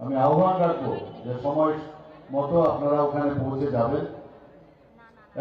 আমি আহ্বান রাখব যে সময় মতো আপনারা ওখানে পৌঁছে যাবেন।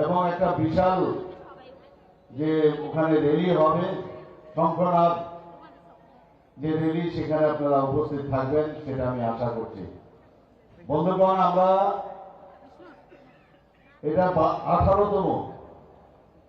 এবং একটা বিশাল যে ওখানে র্যালি হবে শঙ্খনাথ যে র্যালি সেখানে আপনারা উপস্থিত থাকবেন, সেটা আমি আশা করছি। বন্ধুগণ, আমরা এটা আঠারোতম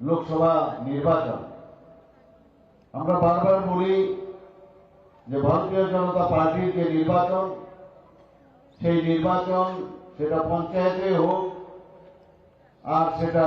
লোকসভা নির্বাচন। আমরা বারবার বলি যে ভারতীয় জনতা পার্টির যে নির্বাচন সেই নির্বাচন সেটা পঞ্চায়েতে হোক আর সেটা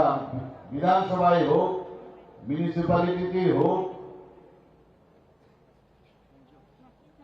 বিধানসভায় হোক মিউনিসিপ্যালিটিতে হোক,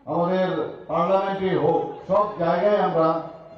আমাদের পার্লামেন্টে হোক, সব জায়গায় আমরা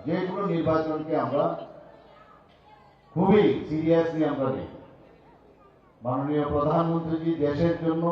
যে কোনো নির্বাচনকে আমরা খুবই সিরিয়াসলি আমরা নিই মাননীয় প্রধানমন্ত্রীজি দেশের জন্য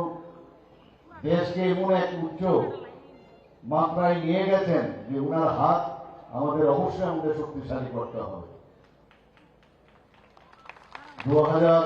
দেশকে এমন এক উচ্চ মাত্রায় নিয়ে গেছেন যে ওনার হাত আমাদের অবশ্যই আমাদের শক্তিশালী করতে হবে। দু হাজার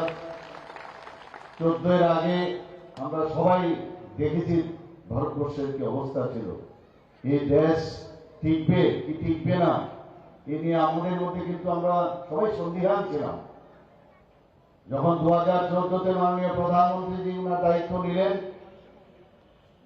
চোদ্দের আগে আমরা সবাই দেখেছি ভারতবর্ষের কি অবস্থা ছিল। এই দেশ টিকবে কি টিকবে না, এ নিয়ে আমাদের মধ্যে কিন্তু আমরা সবাই সন্দিহান ছিলাম। যখন দু হাজার চোদ্দতে মাননীয় প্রধানমন্ত্রীজি ওনার দায়িত্ব নিলেন,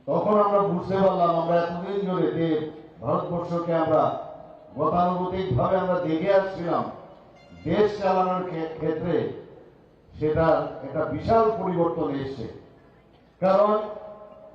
তখন আমরা বুঝতে পারলাম আমরা এতদিন ধরে যে ভারতবর্ষকে আমরা গতানুগতিক ভাবে আমরা দেখে আসছিলাম, দেশ চালানোর ক্ষেত্রে সেটা একটা বিশাল পরিবর্তন এসছে। কারণ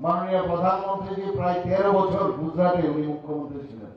মাননীয় প্রধানমন্ত্রীজি প্রায় তেরো বছর গুজরাটে উনি মুখ্যমন্ত্রী ছিলেন।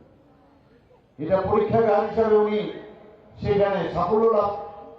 এটা পরীক্ষাগার হিসাবে উনি সেখানে সাফল্য লাভ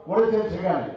করেছেন সেখানে।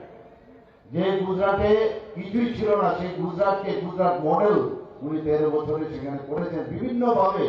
যে গুজরাটে কিছুই ছিল না, সেই গুজরাটকে গুজরাট মডেল উনি তেরো বছরে সেখানে করেছেন। বিভিন্ন ভাবে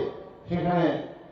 সেখানে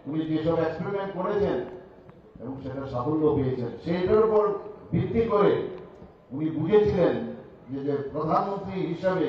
উনি যেসব এক্সপেরিমেন্ট করেছেন এবং সেটা সাফল্য পেয়েছেন, সেইটার উপর ভিত্তি করে উনি বুঝেছিলেন যে যে প্রধানমন্ত্রী হিসাবে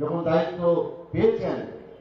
যখন দায়িত্ব পেয়েছেন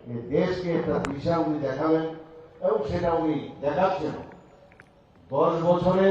যে দেশকে একটা দিশা উনি দেখাবেন এবং সেটা উনি দেখাচ্ছেন। দশ বছরে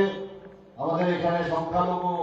আমাদের এখানে সংখ্যালঘু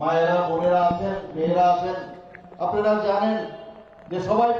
মায়েরা, বোনেরা আছেন, মেয়েরা আছেন। আপনারা জানেন যে সবাই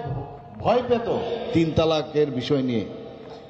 ভয় পেত তিন তালাকের বিষয় নিয়ে।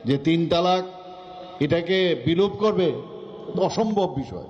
যে তিন তালাক এটাকে বিলোপ করবে অসম্ভব বিষয়।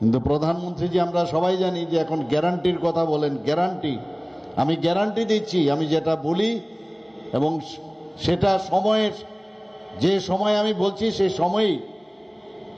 কিন্তু প্রধানমন্ত্রী যে আমরা সবাই জানি যে এখন গ্যারান্টির কথা বলেন, গ্যারান্টি। আমি গ্যারান্টি দিচ্ছি, আমি যেটা বলি এবং সেটা সময়ের, যে সময় আমি বলছি সেই সময়ই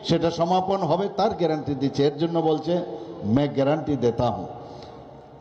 সেটা সমাপন হবে, তার গ্যারান্টি দিচ্ছে। এর জন্য বলছে, মে গ্যারান্টি দেতা হুঁ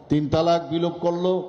তিন তালাক বিলোপ করল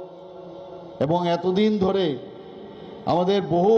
এবং এতদিন ধরে আমাদের বহু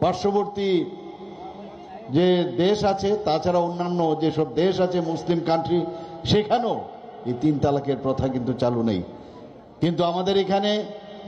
পার্শ্ববর্তী যে দেশ আছে, তাছাড়া অন্যান্য যেসব দেশ আছে, মুসলিম কান্ট্রি সেখানেও এই তিন তালাকের প্রথা কিন্তু চালু নেই। কিন্তু আমাদের এখানে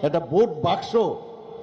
একটা ভোট বাক্স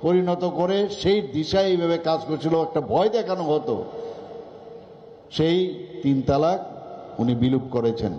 পরিণত করে সেই দিশায় এইভাবে কাজ করছিল, একটা ভয় দেখানো হতো। সেই তিন তালাক উনি বিলুপ করেছেন।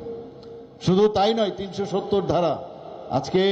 শুধু তাই নয়, তিনশো সত্তর ধারা। আজকে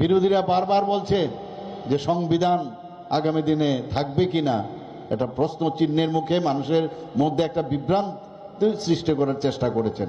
বিরোধীরা বারবার বলছে যে সংবিধান আগামী দিনে থাকবে কিনা, এটা প্রশ্ন চিহ্নের মুখে মানুষের মধ্যে একটা বিভ্রান্তি সৃষ্টি করার চেষ্টা করেছেন।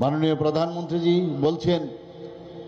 মাননীয় প্রধানমন্ত্রীজি বলছেন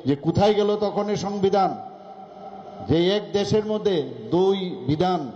যে, কোথায় গেল তখন এই সংবিধান? যে এক দেশের মধ্যে দুই বিধান,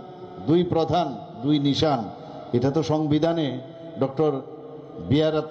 দুই প্রধান, দুই নিশান, এটা তো সংবিধানে ডক্টর বি আর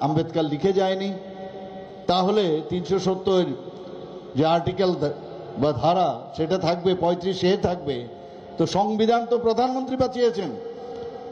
আম্বেদকর লিখে যায়নি। তাহলে তিনশো সত্তর যে আর্টিকেল বা ধারা, সেটা থাকবে, পঁয়ত্রিশ থাকবে। তো সংবিধান তো প্রধানমন্ত্রী বাঁচিয়েছেন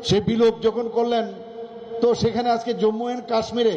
সে বিলোপ যখন করলেন, তো সেখানে আজকে জম্মু অ্যান্ড কাশ্মীরে,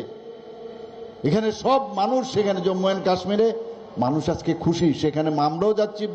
এখানে সব মানুষ সেখানে জম্মু অ্যান্ড কাশ্মীরে, মানুষ আজকে খুশি। সেখানে আমরাও যাচ্ছি।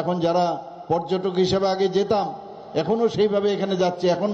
এখন যারা পর্যটক হিসেবে আগে যেতাম, এখনও সেইভাবে এখানে যাচ্ছে। এখন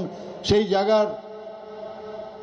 সেই জায়গার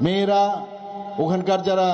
মেয়েরা, ওখানকার যারা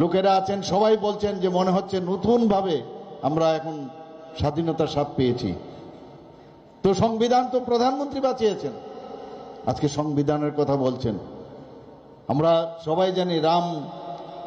লোকেরা আছেন, সবাই বলছেন যে মনে হচ্ছে নতুনভাবে আমরা এখন স্বাধীনতার স্বাদ পেয়েছি। তো সংবিধান তো প্রধানমন্ত্রী বাঁচিয়েছেন। আজকে সংবিধানের কথা বলছেন। আমরা সবাই জানি রাম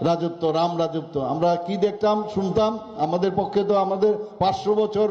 রাজত্ব রাম রাজত্ব। আমরা কি দেখতাম, শুনতাম? আমাদের পক্ষে তো আমাদের পাঁচশো বছর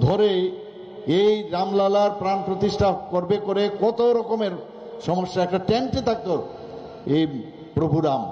ধরে এই রামলালার প্রাণ প্রতিষ্ঠা করবে করে কত রকমের সমস্যা, একটা টেন্টে থাকতো এই প্রভু রাম।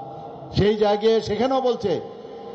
সেই জায়গায় সেখানেও বলছে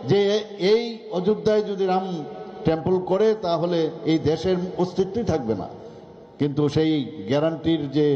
যে এই অযোধ্যায় যদি রাম টেম্পল করে, তাহলে এই দেশের অস্তিত্বই থাকবে না। কিন্তু সেই গ্যারান্টির যে